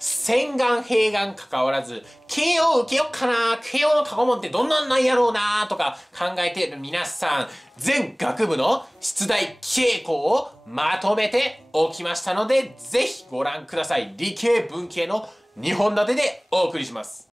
洗顔、併願関わらず、慶応受けよっかな慶応の過去問ってどんなんなんやろうなとか考えている皆さん、全学部の出題傾向をまとめておきましたので、ぜひご覧ください。理系文系の2本立てでお送りします。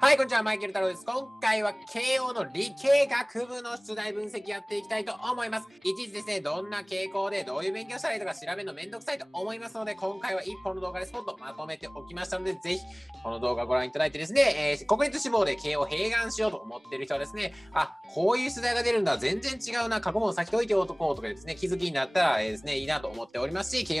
はい、こんにちは。マイケル太郎です。今回は慶応の理系学部の出題分析やっていきたいと思います。いちいちですね、どんな傾向でどういう勉強したらいいとか調べるのめんどくさいと思いますので、今回は1本の動画でスポットまとめておきましたので、ぜひこの動画をご覧いただいてですね、えー、国立志望で慶応併願しようと思っている人はですね、あ、こういう出題が出るんだ、全然違うな、過去問先解いておこうとかですね、気づきになったら、えー、ですね、いいなと思っておりますし、慶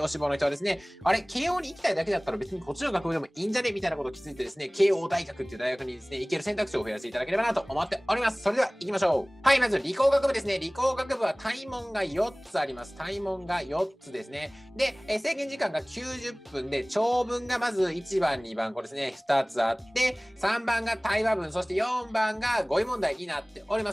応志望の人はですね、あれ、慶応に行きたいだけだったら別にこっちの学部でもいいんじゃね？みたいなことを気づいてですね、慶応大学っていう大学ににですね、行ける選択肢を増やしていただければなと思っております。それでは行きましょう。はい、まず理工学部ですね。理工学部は対問が4つあります。対問が4つですね。で、え制限時間が90分で、長文がまず1番、2番、これですね、2つあって、3番が対話文、そして4番が語彙問題になっておりま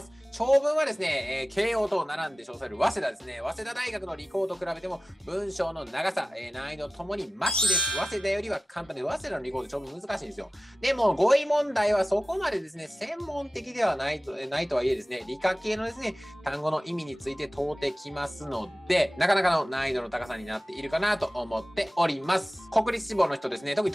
す。長文はですね、えー、慶応と並んで称される早稲田ですね。早稲田大学の理工と比べても文章の長さ、えー、難易度ともにマシです。早稲田よりは簡単で、早稲田の理工って長文難しいんですよ。でも語彙問題はそこまでですね、専門的ではないとないとはいえですね、理科系のですね、単語の意味について問うてきますので、なかなかの難易度の高さになっているかなと思っております。国立志望の人ですね、特に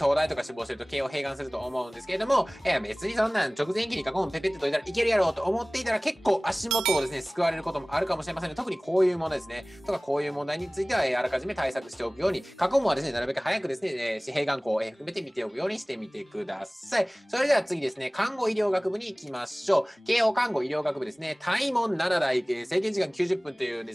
東大とか志望してると慶応併願すると思うんですけれども、えー、別にそんな直前期に過去問ペペって解いたらいけるやろうと思っていたら結構構足元をですね、救われることもあるかもしれませんので、特にこういう問題ですね、とかこういう問題については、えあらかじめ対策しておくように、過去問はですね、なるべく早くですね、え紙幣眼光を含めて見ておくようにしてみてください。それでは次ですね、看護医療学部に行きましょう。慶応看護医療学部ですね、大問7台、え制限時間90分というで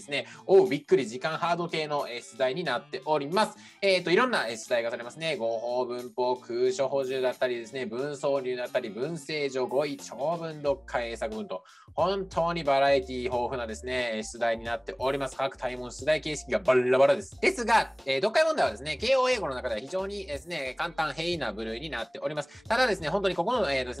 すね、おう、びっくり時間ハード系の、え出題になっております。えっ、ー、と、いろんな、え出題がされますね。合法文法、空所補充だったりですね、文章流だったり、文正序語彙、長文読解英作文と、本本当にバラエティ豊富なですね、出題になっております。各対問出題形式がバラバラです。ですが、えー、読解問題はですね、慶応英語の中では非常にですね、簡単、平易な部類になっております。ただですね、本当にここの、えー、です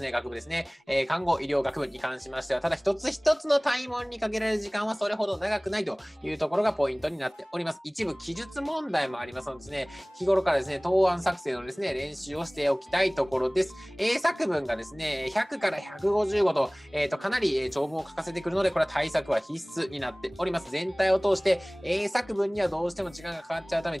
ね、学部ですね、えー、看護医療学部に関しましては、ただ一つ一つの対問にかけられる時間はそれほど長くないというところがポイントになっております。一部記述問題もありますのでですね、日頃からですね、答案作成のですね、練習をしておきたいところです。英作文がですね、100から155と、えっ、と、かなり長文を書かせてくるので、これは対策は必須になっております。全体を通して、英作文にはどうしても時間がかかっちゃうため、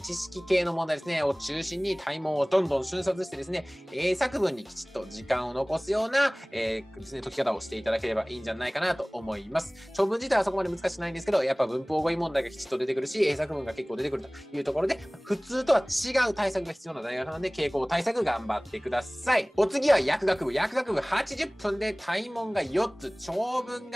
知識系の問題ですね、を中心に対問をどんどん瞬殺してですね、英作文にきちっと時間を残すような、えー、ですね、解き方をしていただければいいんじゃないかなと思います。長文自体はそこまで難しくないんですけど、やっぱ文法語彙問題がきちっと出てくるし、英作文が結構出てくるというところで、普通とは違う対策が必要な大学なので、傾向対策頑張ってください。お次は薬学部。薬学部80分で対問が4つ、長文が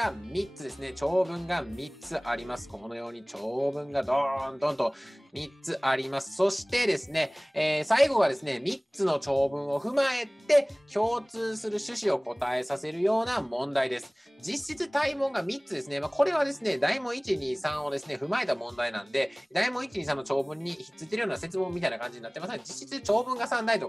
が3つですね。長文が3つあります。このように長文がドーンドンと3つあります。そしてですね、えー、最後がですね、3つの長文を踏まえて共通する趣旨を答えさせるような問題です。実質対問が3つですね。まあ、これはですね、大問1、2、3をですね、踏まえた問題なんで、大問1、2、3の長文にひっついてるような説問みたいな感じになってますので、実質長文が3台と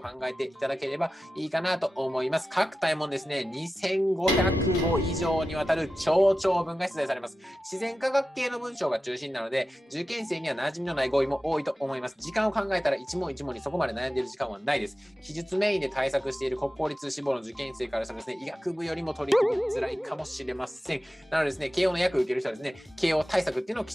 考えていただければいいかなと思います。各対問ですね、2500語以上にわたる超長文が出題されます。自然科学系の文章が中心なので、受験生には馴染みのない語彙も多いと思います。時間を考えたら一問一問にそこまで悩んでいる時間はないです。記述メインで対策している国公立志望の受験生からしたらですね、医学部よりも取り組みづらいかもしれません。なのでですね、慶応の役を受ける人はですね、慶応対策っていうのをき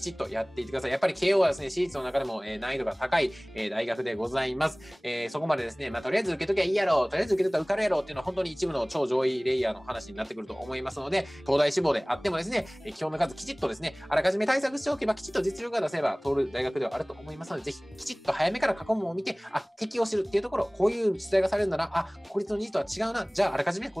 ちっとやっていてください。やっぱり慶応はですね、私立の中でも、え難易度が高い、え大学でございます。えー、そこまでですね、まあ、とりあえず受けときゃいいやろう、とりあえず受けとったら受かるやろうっていうのは本当に一部の超上位レイヤーの話になってくると思いますので、東大志望であってもですね、基本の数きちっとですね、あらかじめ対策しておけばきちっと実力が出せば通る大学ではあると思いますので、ぜひきちっと早めから過去問を見て、あ、適用してるっていうところ、こういう出題がされるんだな、あ、国立のニーズとは違うな、じゃああらかじめこ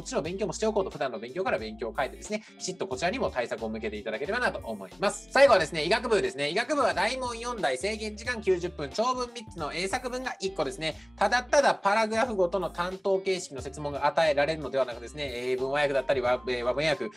っちの勉強もしておこうと、普段の勉強から勉強を変えてですね、きちっとこちらにも対策を向けていただければなと思います。最後はですね、医学部ですね。医学部は大問4題、制限時間90分、長文3つの英作文が1個ですね。ただただパラグラフごとの担当形式の説問が与えられるのではなくですね、英文和訳だったり和、和文訳、イ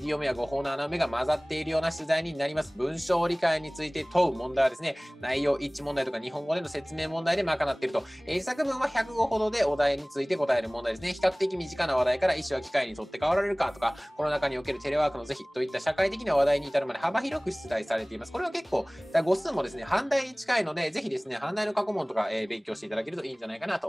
ディオムや誤報の穴埋めが混ざっているような出題になります。文章理解について問う問題はですね、内容一致問題とか日本語での説明問題で賄っていると。英作文は100語ほどでお題について答える問題ですね。比較的身近な話題から意思は機会にとって変わられるかとか、この中におけるテレワークの是非といった社会的な話題に至るまで幅広く出題されています。これは結構、語数もですね、反対に近いので、ぜひですね、反対の過去問とか、えー、勉強していただけるといいんじゃないかなと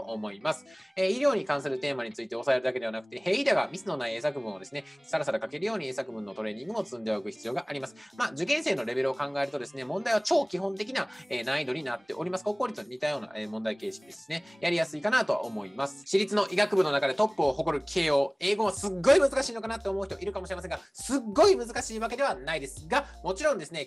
思います。えー、医療に関するテーマについて押さえるだけではなくて、ヘイダがミスのない英作文をですね、さらさら書けるように英作文ののトレーニングも積んでおく必要があります。まあ、受験生のレベルを考えるとですね、問題は超基本的な、え、難易度になっております。国公立と似たような、え、問題形式ですね。やりやすいかなとは思います。私立の医学部の中でトップを誇る慶応、英語はすっごい難しいのかなって思う人いるかもしれませんが、すっごい難しいわけではないですが、もちろんですね、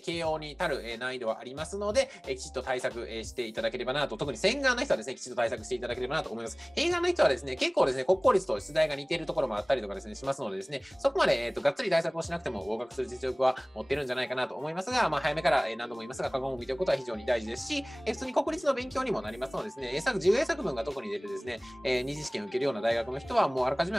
慶応に至る、え、難易度はありますので、え、きちっと対策、え、していただければなと、特に洗顔の人はですね、きちっと対策していただければなと思います。映画の人はですね、結構ですね、国公立と出題が似ているところもあったりとかですね、しますのでですね、そこまで、えーと、がっつり対策をしなくても合格する実力は持ってるんじゃないかなと思いますが、まあ、早めから、え、何度も言いますが、過去問を見ておくことは非常に大事ですし、えー、普通に国立の勉強にもなりますのでですね、英作、自由英作文が特に出るですね、えー、二次試験を受けるような大学の人は、もうあらかじめ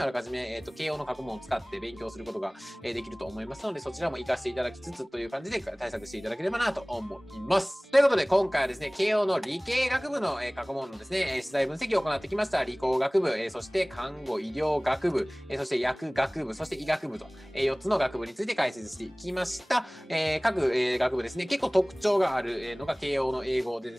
あらかじめ、えーと、慶応の過去問を使って勉強することが、え、できると思いますので、そちらも活かしていただきつつという感じで対策していただければなと思います。ということで、今回はですね、慶応の理系学部の、えー、過去問のですね、取材分析を行ってきました。理工学部、えー、そして看護医療学部、えー、そして薬学部、そして医学部と、えー、4つの学部について解説していきました。えー、各、えー、学部ですね、結構特徴があるのが慶応の英語でで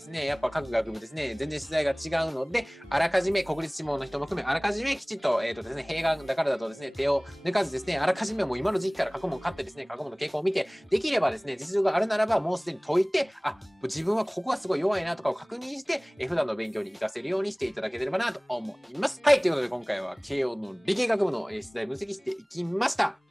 すね、やっぱ各学部ですね、全然取材が違うので、あらかじめ国立志望の人も含め、あらかじめきちっと、えっ、ー、とですね、併願だからだとですね、手を抜かずですね、あらかじめもう今の時期から過去問買ってですね、過去問の傾向を見て、できればですね、実力があるならば、もうすでに解いて、あ、自分はここがすごい弱いなとかを確認して、えー、普段の勉強に活かせるようにしていただければなと思います。はい、ということで今回は慶応の理系学部の出題分析していきました。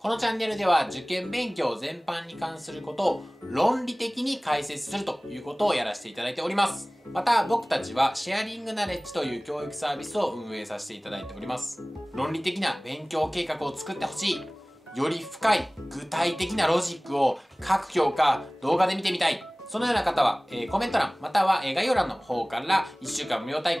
このチャンネルでは受験勉強全般に関することを論理的に解説するということをやらせていただいております。また僕たちはシェアリングナレッジという教育サービスを運営させていただいております。論理的な勉強計画を作ってほしい。より深い具体的なロジックを各教科動画で見てみたい。そのような方は、えー、コメント欄または、えー、概要欄の方から1週間無料体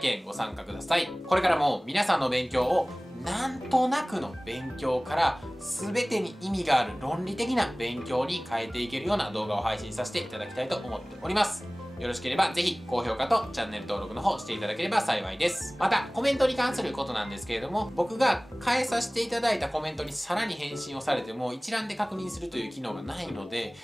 験ご参加ください。これからも皆さんの勉強をなんとなくの勉強から全てに意味がある論理的な勉強に変えていけるような動画を配信させていただきたいと思っております。よろしければぜひ高評価とチャンネル登録の方していただければ幸いです。また、コメントに関することなんですけれども、僕が返させていただいたコメントにさらに返信をされても一覧で確認するという機能がないので、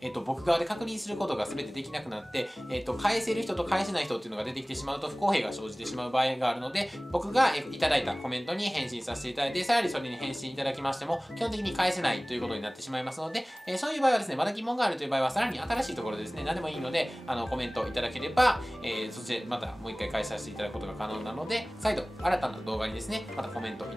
えっと、僕側で確認することが全てできなくなって、えっと、返せる人と返せない人っていうのが出てきてしまうと不公平が生じてしまう場合があるので、僕がいただいたコメントに返信させていただいて、さらにそれに返信いただきましても、基本的に返せないということになってしまいますので、えそういう場合はですね、まだ疑問があるという場合は、さらに新しいところでですね、何でもいいので、あの、コメントいただければ、えー、そしてまたもう一回開催していただくことが可能なので、再度新たな動画にですね、またコメントい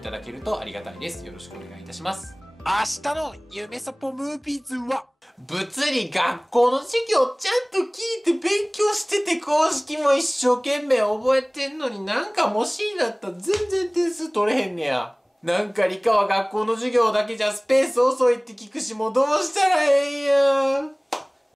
ただけるとありがたいです。よろしくお願いいたします。明日の夢サポムービーズは？物理学校の授業ちゃんと聞いて勉強してて公式も一生懸命覚えてんのになんか模試だったら全然点数取れへんねや。なんか理科は学校の授業だけじゃスペース遅いって聞くしもうどうしたらええんや。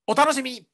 お楽しみ